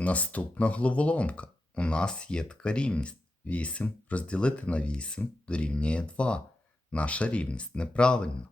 Наступна головоломка. У нас є така рівність. 8 розділити на 8 дорівнює 2. Наша рівність неправильна.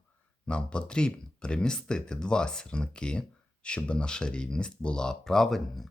Нам потрібно перемістити два сірники, щоб наша рівність була правильною.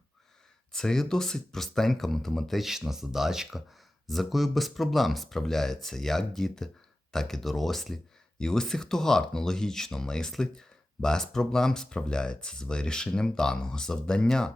Це є досить простенька математична задачка, з якою без проблем справляються як діти, так і дорослі. І усі, хто гарно логічно мислить, без проблем справляється з вирішенням даного завдання.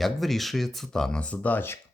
Як вирішується дана задачка?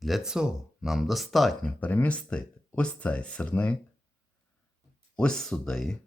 Для цього нам достатньо перемістити ось цей сірник, ось сюди.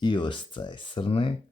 І ось цей сирник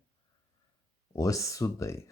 ось сюди.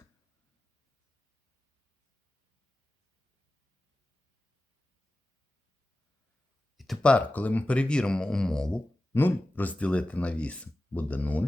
І тепер, коли ми перевіримо умову, 0 розділити на 8 буде 0,